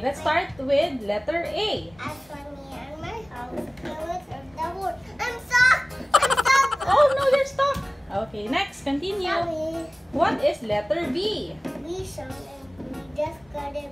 letter A? As for me and my house, serve the Lord. I'm stuck! I'm stuck! Oh no, you're stuck. Okay, next, continue. Sorry. What is letter B? We shall and we just got it.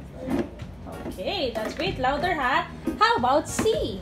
Okay, that's great. Louder, ha? How about C?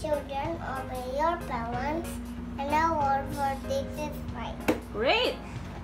Children, obey your parents and the word for this is right. Great.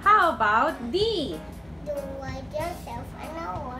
How about D? Do right yourself and the word He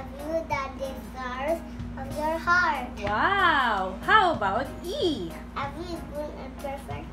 give you the desires of your heart. Wow. How about E? Every good and perfect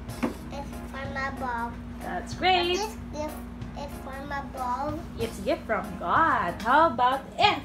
is from above. That's But great. This gift is from above. It's a gift from God. How about F?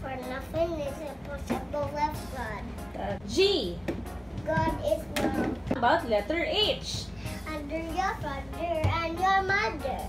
For nothing is impossible with God. Uh, G. God is love. How about letter H? Under your father and your mother.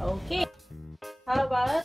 Okay. How about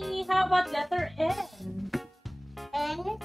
mommy. How about letter N? And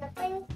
nothing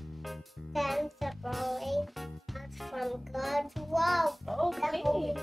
can separate us from God's love. Okay.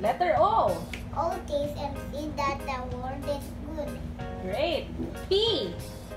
Letter O. all taste and see that the Lord is good. Great. P.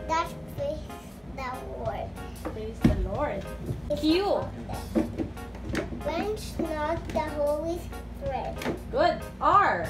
That praise the Lord. Praise the Lord. Q. Quench not the Holy Spirit. Good. R.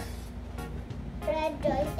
Rejoice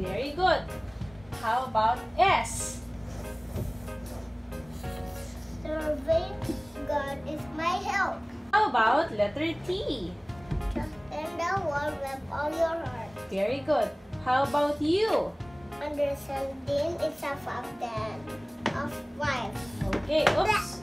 Very good. How about S? Serving God is my help. How about letter T? Trust in the Lord with all your heart. Very good. How about you? Understanding is a fountain of life. Okay. Oops.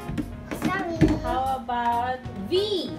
Sorry. How about V?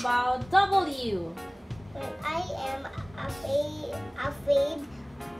About W? When I am afraid, afraid,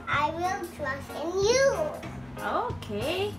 I will trust in you. Okay.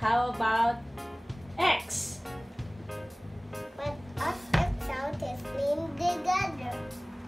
How about X? Let us exalt His name together.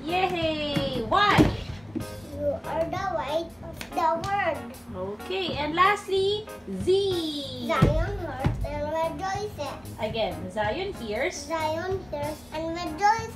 Yay! Y? You are the light of the world. Okay. And lastly, Z. Zion and rejoices. Again, Zion hears. Zion hears and rejoices.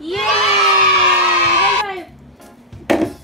Yay! High five!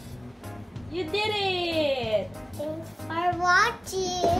You did it! Thanks for watching.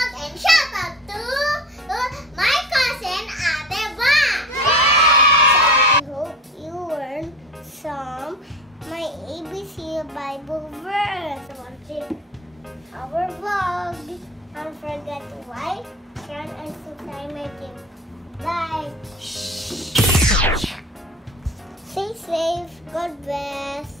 God bless.